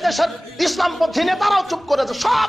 এদেশের ইসলামপন্থী নেতারাও চুপ করেছে। সব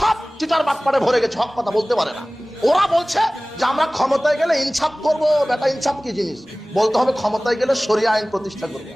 সব চিটার বাটপাড়ে ভরে গেছে, হক কথা বলতে পারে না। ওরা বলছে যে আমরা ক্ষমতায় গেলে ইনসাফ করব। বেটা, ইনসাফ কি জিনিস? বলতে হবে ক্ষমতায় গেলে সরিয়া আইন প্রতিষ্ঠা করব।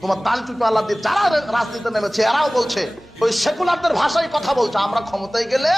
তোমার দান টুপি আল্লাহ দিয়ে যারা রাজনীতিতে নেমেছে, এরাও বলছে, ওই সেকুলারদের ভাষায় কথা বলছে, আমরা ক্ষমতায় গেলে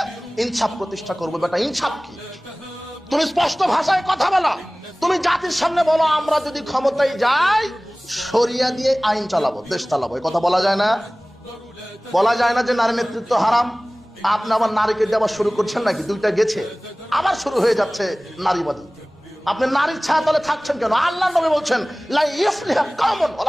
ইনসাফ প্রতিষ্ঠা করব। বেটা, ইনসাফ কি? তুমি স্পষ্ট ভাষায় কথা বলো। তুমি জাতির সামনে বলো, আমরা যদি ক্ষমতায় যাই সরিয়া দিয়ে আইন চালাবো, দেশ চালাবো এই কথা বলা যায় না। বলা যায় না যে নারী নেতৃত্ব হারাম। আপনি আবার নারীকে দিয়ে আবার শুরু করছেন নাকি? দুইটা গেছে। আবার শুরু হয়ে যাচ্ছে নারীবাদী। আপনি নারীর ছায়া তলে থাকছেন কেন? আল্লাহ নবী বলছেন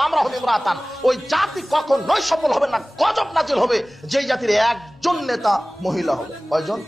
আমরা হলি ইমরাতান। ওই জাতি কখন নয় সফল হবে না গজব নাজিল হবে, যেই জাতির একজন নেতা মহিলা হবে। কয়জন?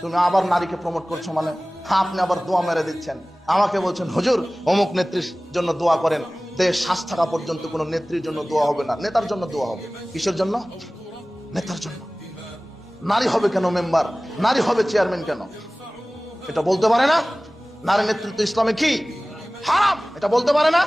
তুমি আবার নারীকে প্রমোট করছ মানে? আপনি আবার দোয়া মেরে দিচ্ছেন। আমাকে বলছেন, হজুর, অমুক নেত্রীর জন্য দোয়া করেন। দেশ শ্বাস থাকা পর্যন্ত কোনো নেত্রীর জন্য দোয়া হবে না। নেতার জন্য দোয়া হবে। কিসের জন্য? নেতার জন্য। নারী হবে কেন মেম্বার? নারী হবে চেয়ারম্যান কেন? এটা বলতে পারে না। নারী নেতৃত্ব ইসলামে কি? হারাম। এটা বলতে পারে না।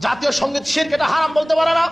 জাতীয় সংগীত শির্ক, এটা হারাম বলতে পারে না।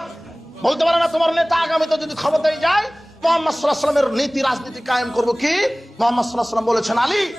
বলতে পারে না তোমার নেতা আগামীতে যদি ক্ষমতায় যায়, মোহাম্মদ সাল্লাহ সাল্লামের নীতি, রাজনীতি কায়েম করব কি? মোহাম্মদ সাল্লাহ সাল্লাম বলেছেন, আলী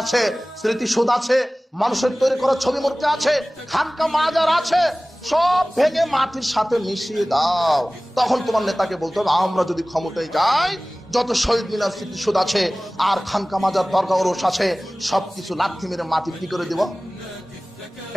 আছে স্মৃতিসৌধ আছে মানুষের তৈরি করা ছবি মূর্তি আছে খানকা মাজার আছে সব ভেঙে মাটির সাথে মিশিয়ে দাও। তখন তোমার নেতাকে বলতে হবে, আমরা যদি ক্ষমতায় যাই, যত শহীদ মিনার স্মৃতিসৌধ আছে, আর খানকা মাজার দরগা ওরস আছে, সবকিছু লাথি মেরে মাটি কি করে দিব?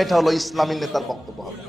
এটা হলো ইসলামী নেতার বক্তব্য হবে।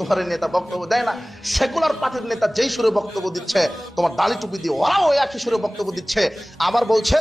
তোমার নেতা বক্তব্য দেয় না, সেকুলার পার্টির নেতা যেই সুরে বক্তব্য দিচ্ছে, তোমার দালি টুপি দিয়ে ওরাও ওই একই সুরে বক্তব্য দিচ্ছে, আবার বলছে,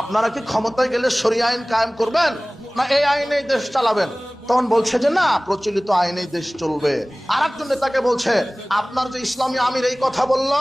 আপনারা কি ক্ষমতায় গেলে সরিয়া আইন কায়েম করবেন? না, এই আইনেই দেশ চালাবেন? তখন বলছে যে না, প্রচলিত আইনেই দেশ চলবে। আর একজন নেতাকে বলছে, আপনার যে ইসলামী আমির এই কথা বলল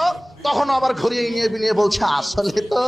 তখন আবার ঘুরিয়ে নিয়ে বিনিয়ে বলছে, আসলে তো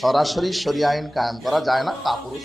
সরাসরি সরি আইন কায়েম করা যায় না কাপুরুষ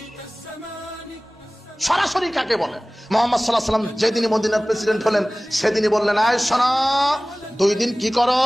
সরাসরি কাকে বলে? মোহাম্মদ সাল্লাহ সাল্লাম যেদিনই মদিনার প্রেসিডেন্ট হলেন, সেদিনই বললেন, আয় শোনা দুই দিন কি করো?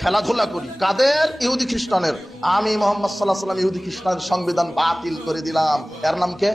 খেলাধুলা করি। কাদের? ইহুদি খ্রিস্টানের। আমি মোহাম্মদ সাল্লাহ সাল্লাম ইহুদি খ্রিস্টানের সংবিধান বাতিল করে দিলাম। এর নাম কে?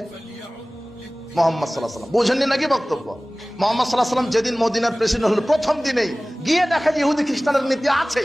মোহাম্মদ সাল্লাহ সাল্লাম বুঝেননি নাকি বক্তব্য? মোহাম্মদ সাল্লাহ সাল্লাম যেদিন মদিনার প্রেসিডেন্ট হলেন, প্রথম দিনেই গিয়ে দেখা যে ইহুদি খ্রিস্টানের নীতি আছে।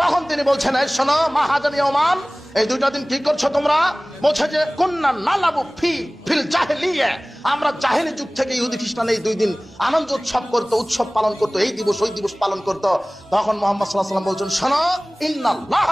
তখন তিনি বলছেন, এই শোনো, মাহাজানি ওমান এই দুইটা দিন কি করছ তোমরা? বলছে যে কন্যা নালাবু ফি ফিল জাহেলিয়ে। আমরা জাহেলি যুগ থেকে ইহুদি খ্রিস্টান এই দুই দিন আনন্দ উৎসব করতো, উৎসব পালন করতো, এই দিবস, ওই দিবস পালন করতো। তখন মোহাম্মদ সাল্লাহ বলছেন, শোনো, ইন্নাল্লাহ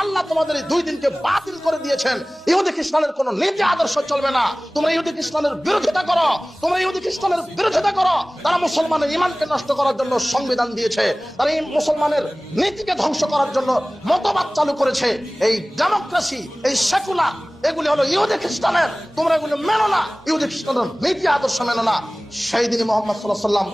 আল্লাহ তোমাদের এই দুই দিনকে বাতিল করে দিয়েছেন। ইহুদি খ্রিস্টানের কোন নীতি আদর্শ চলবে না। তোমরা ইহুদি খ্রিস্টানের বিরোধিতা করো, তোমরা ইহুদি খ্রিস্টানের বিরোধিতা করো। তারা মুসলমানের ইমানকে নষ্ট করার জন্য সংবিধান দিয়েছে। তারা এই মুসলমানের নীতিকে ধ্বংস করার জন্য মতবাদ চালু করেছে। এই ডেমোক্রেসি, এই সেকুলার এগুলি হলো ইহুদি খ্রিস্টানের। তোমরা এগুলো মেনো না। ইহুদি খ্রিস্টানের নীতি আদর্শ মেনো না। সেই দিনই মোহাম্মদ সাল্লাহ সাল্লাম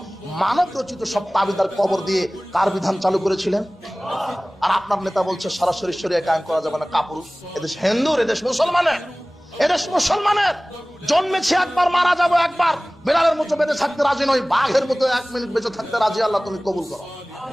মানব রচিত সব তাবিদার কবর দিয়ে কার বিধান চালু করেছিলেন। আর আপনার নেতা বলছে, সরাসরি সরিয়ে কায়েম করা যাবে না, কাপুরুষ। এদেশ হিন্দুর, এদেশ মুসলমানের। এদেশ মুসলমানের। জন্মেছি একবার, মারা যাব একবার। বিড়ালের মতো বেঁধে থাকতে রাজি নয়, বাঘের মতো এক মিনিট বেঁচে থাকতে রাজি, আল্লাহ তুমি কবুল করো।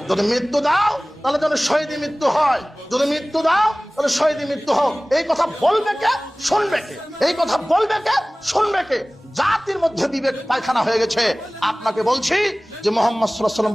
যদি মৃত্যু দাও, তাহলে যেন শহীদি মৃত্যু হয়। যদি মৃত্যু দাও, তাহলে শহীদি মৃত্যু হোক। এই কথা বলবে কে? শুনবে কে? এই কথা বলবে কে? শুনবে কে? জাতির মধ্যে বিবেক পায়খানা হয়ে গেছে। আপনাকে বলছি যে মোহাম্মদ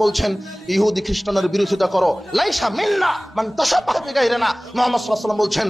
বলছেন, ইহুদি খ্রিস্টানের বিরোধিতা করো, লাইসা মিন্না মান তাশাব্বাহা বিগাইরিনা। মোহাম্মদ বলছেন,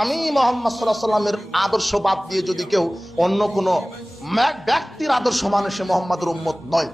আমি মোহাম্মদ সাল্লাল্লাহু আলাইহি ওয়াসাল্লামের আদর্শ বাদ দিয়ে যদি কেউ অন্য কোনো ব্যক্তির আদর্শ মানে সে মোহাম্মদের উম্মত নয়।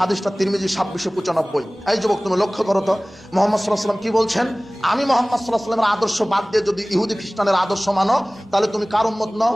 হাদিসটা তিরমিজি ছাব্বিশশো পঁচানব্বই। এই যুবক, তুমি লক্ষ্য করো তো, মোহাম্মদ সাল্লাহ সাল্লাম কি বলছেন? আমি মোহাম্মদ সাল্লাহ সাল্লামের আদর্শ বাদ দিয়ে যদি ইহুদি খ্রিস্টানের আদর্শ মানো, তাহলে তুমি কার উম্মত নও?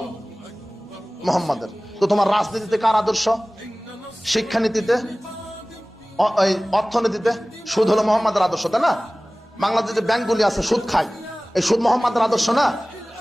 মোহাম্মদের। তো তোমার রাজনীতিতে কার আদর্শ? শিক্ষানীতিতে অর্থনীতিতে সুদ হলো মোহাম্মদের আদর্শ, তাই না? বাংলাদেশে ব্যাংকগুলি আছে, সুদ খায়। এই সুদ মোহাম্মদের আদর্শ না?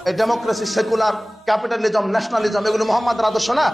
এই ডেমোক্রেসি সেকুলার ক্যাপিটালিজম ন্যাশনালিজম এগুলো মোহাম্মদের আদর্শ না?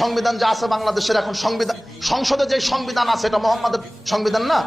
সংবিধান যা আছে বাংলাদেশের এখন সংবিধান, সংসদে যে সংবিধান আছে, এটা মোহাম্মদের সংবিধান না?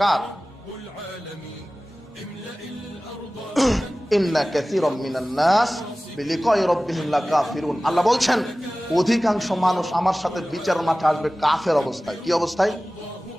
কার? আল্লাহ বলছেন, অধিকাংশ মানুষ আমার সাথে বিচার মাঠে আসবে কাফের অবস্থায়। কি অবস্থায়?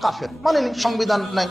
কাফের। মানে সংবিধান নাই,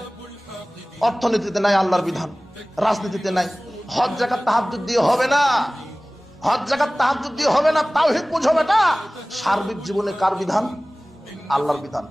অর্থনীতিতে নাই, আল্লাহর বিধান, রাজনীতিতে নাই। হজ, জাকাত, তাহাজ্জুদ দিয়ে হবে না। হজ, জাকাত, তাহাজ্জুদ দিয়ে হবে না, তাওহীদ বুঝো বেটা। সার্বিক জীবনে কার বিধান? আল্লাহর বিধান।